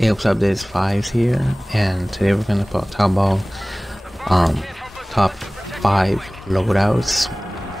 Hey, what's up? There's Fives here, and today we're gonna talk about um, top five loadouts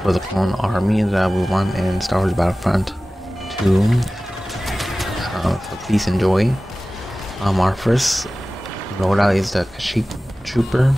for the clone army that we want in Star Wars Battlefront 2. Uh, so please enjoy. Um, our first loadout is the Kashyyyk Trooper.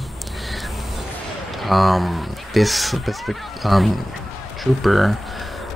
Um, this specific um, trooper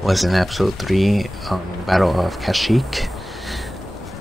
was in Episode 3, um, Battle of Kashyyyk.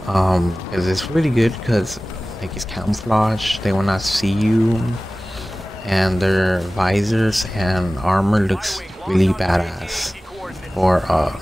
Um, because it's really good because like it's camouflage, they will not see you, and their visors and armor looks really badass for uh,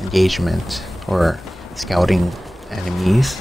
engagement or scouting enemies.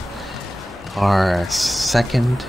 Our second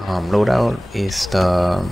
um, loadout is the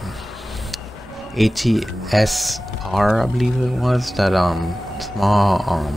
ATSR, I believe it was, that um small um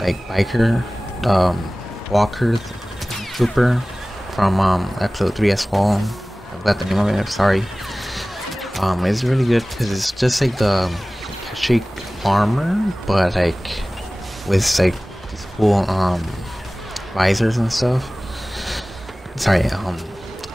like biker um walker trooper from um episode 3 as well. I forgot the name of it, I'm sorry. Um it's really good because it's just like the Kashyyyk armor but like with like these cool um visors and stuff. Sorry, um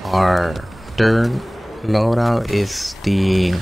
our third loadout is the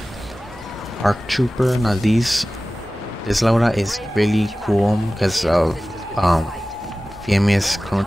ARC Trooper. Now these this loadout is really cool because of um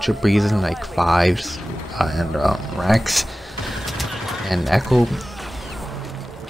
trooper using like Fives uh, and um, Rex. And Echo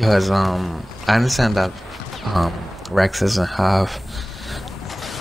because um I understand that um Rex doesn't have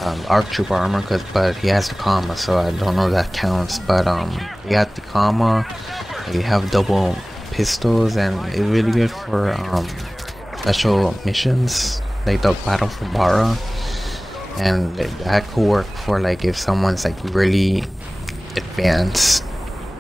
um, ARC Trooper armor because but he has the kama so I don't know if that counts. But um he got the kama you have double pistols and it's really good for um, special missions like the battle for Bara and that could work for like if someone's like really advanced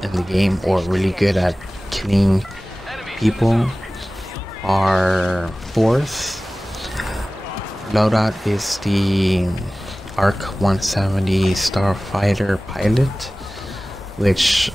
in the game or really good at killing people our fourth loadout is the ARC 170 Starfighter pilot which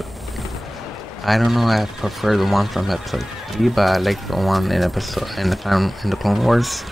I don't know. I prefer the one from episode three, but I like the one in episode in the in the Clone Wars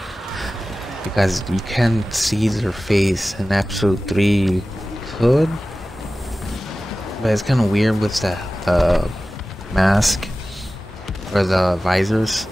because you can't see their face in episode three. You could, but it's kind of weird with the the mask or the visors.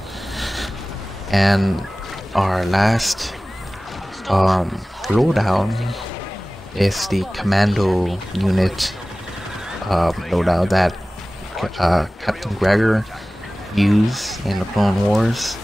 And our last um, loadout is the commando unit um, loadout that uh, Captain Gregor used in the Clone Wars,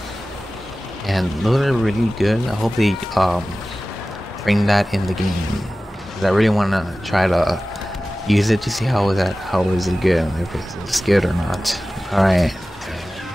and those are really good. I hope they um, bring that in the game. Cause I really want to try to use it to see how is that how is it good, if it's good or not. All right,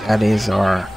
that is our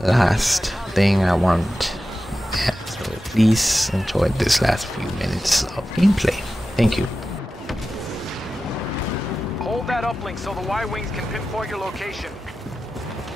last thing I want. Yeah, so please enjoy this last few minutes of gameplay. Thank you Hold that uplink so the Y-Wings can pinpoint your location.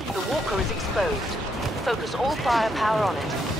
The walker is exposed. Focus all firepower on it.